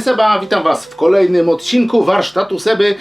strony Seba, witam Was w kolejnym odcinku warsztatu Seby.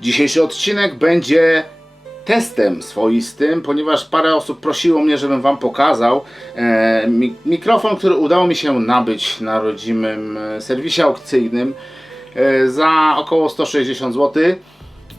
Dzisiejszy odcinek będzie testem swoistym, ponieważ parę osób prosiło mnie, żebym Wam pokazał e, mi mikrofon, który udało mi się nabyć na rodzimym e, serwisie aukcyjnym e, za około 160 zł,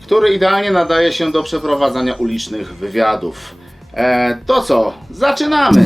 który idealnie nadaje się do przeprowadzania ulicznych wywiadów. E, to co? Zaczynamy!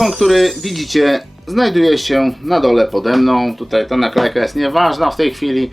Mikrofon, który widzicie, znajduje się na dole pode mną. Tutaj ta naklejka jest nieważna w tej chwili.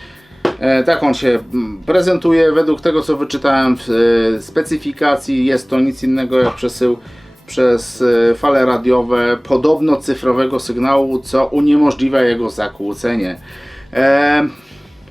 E, tak on się mm, prezentuje. Według tego, co wyczytałem w e, specyfikacji, jest to nic innego jak przesył przez e, fale radiowe podobno cyfrowego sygnału, co uniemożliwia jego zakłócenie.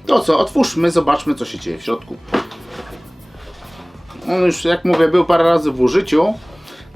To co, otwórzmy, zobaczmy, co się dzieje w środku. On już, jak mówię, był parę razy w użyciu.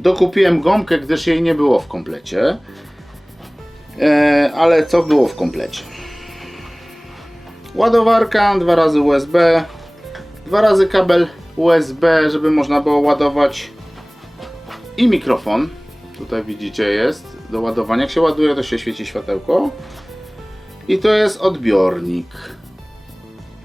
Dokupiłem gąbkę, gdyż jej nie było w komplecie. E, ale co było w komplecie? Ładowarka, dwa razy USB, dwa razy kabel USB, żeby można było ładować i mikrofon. Tutaj widzicie jest do ładowania. Jak się ładuje, to się świeci światełko. I to jest odbiornik.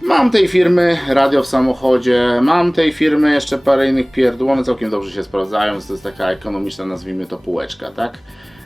Mam tej firmy radio w samochodzie, mam tej firmy jeszcze parę innych pierdół, one całkiem dobrze się sprawdzają, to jest taka ekonomiczna, nazwijmy to półeczka, tak?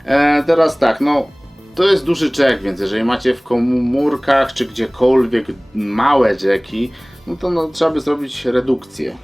E, teraz tak, no to jest duży jack, więc jeżeli macie w komórkach czy gdziekolwiek małe jacki, no to no, trzeba by zrobić redukcję.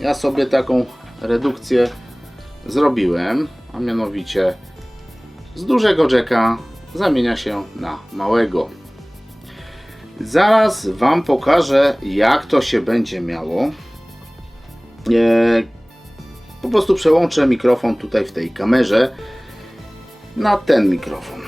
Ja sobie taką redukcję zrobiłem, a mianowicie z dużego jacka zamienia się na małego. Zaraz Wam pokażę, jak to się będzie miało. E, po prostu przełączę mikrofon tutaj w tej kamerze na ten mikrofon.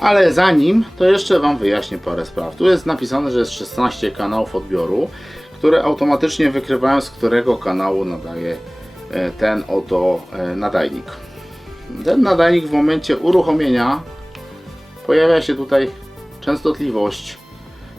Ale zanim, to jeszcze Wam wyjaśnię parę spraw. Tu jest napisane, że jest 16 kanałów odbioru, które automatycznie wykrywają, z którego kanału nadaje e, ten oto e, nadajnik. Ten nadajnik w momencie uruchomienia pojawia się tutaj częstotliwość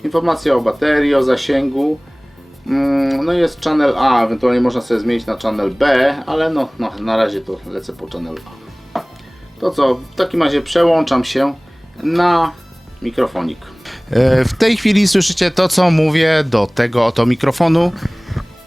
informacja o baterii, o zasięgu. Mm, No jest channel A, ewentualnie można sobie zmienić na channel B, ale no, no na razie to lecę po channel A. To co, w takim razie przełączam się na mikrofonik. E, W tej chwili słyszycie to, co mówię do tego oto mikrofonu.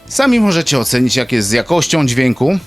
Sami możecie ocenić, jak jest z jakością dźwięku.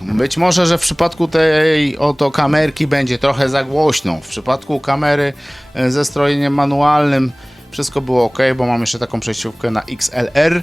Być może, że w przypadku tej oto kamerki będzie trochę za głośno. W przypadku kamery e, ze strojeniem manualnym wszystko było ok, bo mam jeszcze taką przejściówkę na XLR.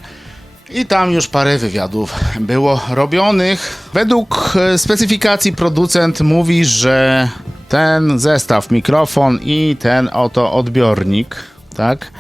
I tam już parę wywiadów było robionych. Według e, specyfikacji producent mówi, że ten zestaw, mikrofon i ten oto odbiornik, tak,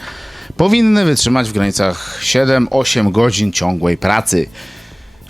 powinny wytrzymać w granicach 7-8 godzin ciągłej pracy.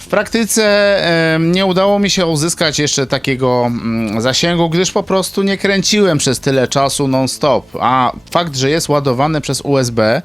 W praktyce nie udało mi się uzyskać jeszcze takiego mm, zasięgu, gdyż po prostu nie kręciłem przez tyle czasu non-stop. A fakt, że jest ładowany przez USB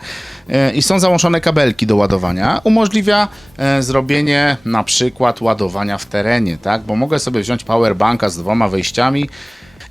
e, i są załączone kabelki do ładowania, umożliwia e, zrobienie na przykład ładowania w terenie, tak? Bo mogę sobie wziąć powerbanka z dwoma wejściami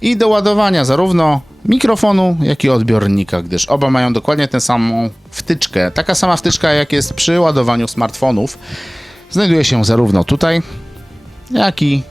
i do ładowania zarówno mikrofonu, jak i odbiornika, gdyż oba mają dokładnie tę samą wtyczkę. Taka sama wtyczka, jak jest przy ładowaniu smartfonów. Znajduje się zarówno tutaj, jak i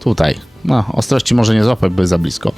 tutaj. No, ostrości może nie złapać, by za blisko.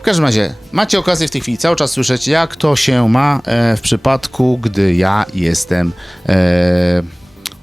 W każdym razie, macie okazję w tej chwili cały czas słyszeć, jak to się ma e, w przypadku, gdy ja jestem. E,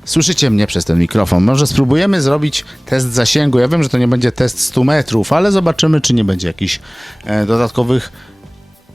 słyszycie mnie przez ten mikrofon. Może spróbujemy zrobić test zasięgu. Ja wiem, że to nie będzie test 100 metrów, ale zobaczymy, czy nie będzie jakichś e, dodatkowych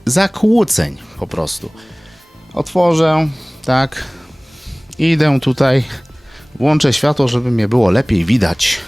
zakłóceń po prostu. Otworzę, tak. Idę tutaj, włączę światło, żeby mnie było lepiej widać.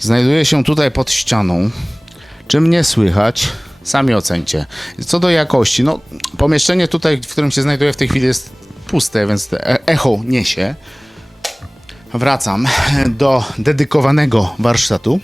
Znajduję się tutaj pod ścianą. Czy mnie słychać? Sami ocencie. Co do jakości, no pomieszczenie tutaj, w którym się znajduję w tej chwili jest puste, więc e- echo niesie. Wracam do dedykowanego warsztatu.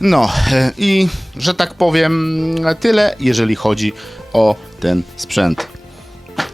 No e, i że tak powiem tyle, jeżeli chodzi o ten sprzęt.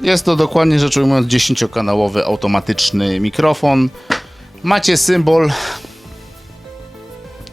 Jest to dokładnie rzecz ujmując 10-kanałowy automatyczny mikrofon. Macie symbol.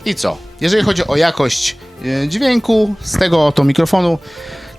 I co? Jeżeli chodzi o jakość e, dźwięku z tego oto mikrofonu,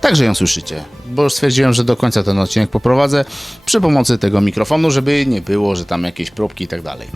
także ją słyszycie. Bo już stwierdziłem, że do końca ten odcinek poprowadzę przy pomocy tego mikrofonu, żeby nie było, że tam jakieś próbki i tak dalej.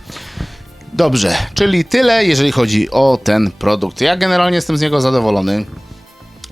Dobrze, czyli tyle, jeżeli chodzi o ten produkt. Ja generalnie jestem z niego zadowolony.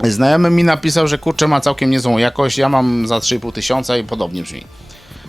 Znajomy mi napisał, że kurczę ma całkiem niezłą jakość, ja mam za 3,5 tysiąca i podobnie brzmi.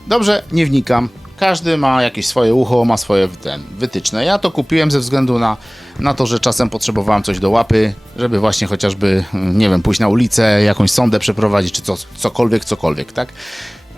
Dobrze, nie wnikam. Każdy ma jakieś swoje ucho, ma swoje ten, wytyczne. Ja to kupiłem ze względu na, na to, że czasem potrzebowałem coś do łapy, żeby właśnie chociażby, mm, nie wiem, pójść na ulicę, jakąś sondę przeprowadzić, czy co, cokolwiek, cokolwiek, tak?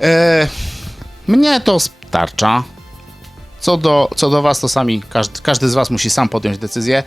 E, mnie to starcza. Co do, co do Was, to sami, każdy, każdy z Was musi sam podjąć decyzję.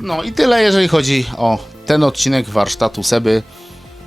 No i tyle, jeżeli chodzi o ten odcinek warsztatu Seby.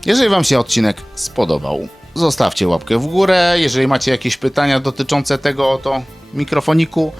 Jeżeli Wam się odcinek spodobał, zostawcie łapkę w górę. Jeżeli macie jakieś pytania dotyczące tego oto mikrofoniku,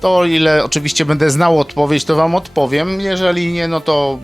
to ile oczywiście będę znał odpowiedź, to Wam odpowiem. Jeżeli nie, no to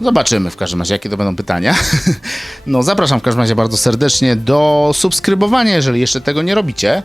zobaczymy w każdym razie, jakie to będą pytania. No, zapraszam w każdym razie bardzo serdecznie do subskrybowania, jeżeli jeszcze tego nie robicie.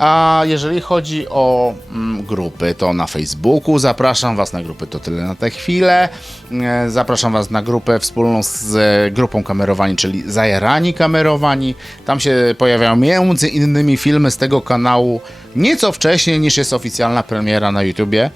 A jeżeli chodzi o mm, grupy, to na Facebooku zapraszam Was na grupy, to tyle na tę chwilę. E, Zapraszam Was na grupę wspólną z grupą kamerowani, czyli Zajarani Kamerowani. Tam się pojawiają między innymi filmy z tego kanału nieco wcześniej niż jest oficjalna premiera na YouTubie.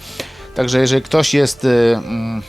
Także jeżeli ktoś jest y, mm,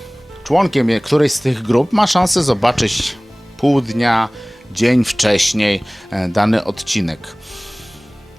członkiem którejś z tych grup, ma szansę zobaczyć pół dnia, dzień wcześniej e, dany odcinek.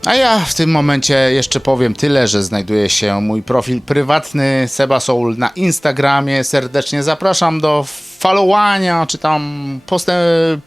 A ja w tym momencie jeszcze powiem tyle, że znajduje się mój profil prywatny Seba Soul na Instagramie. Serdecznie zapraszam do followania, czy tam postęp...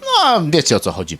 No, wiecie o co chodzi.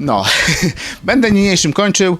No, będę niniejszym kończył.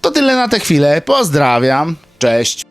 To tyle na tę chwilę. Pozdrawiam. Cześć.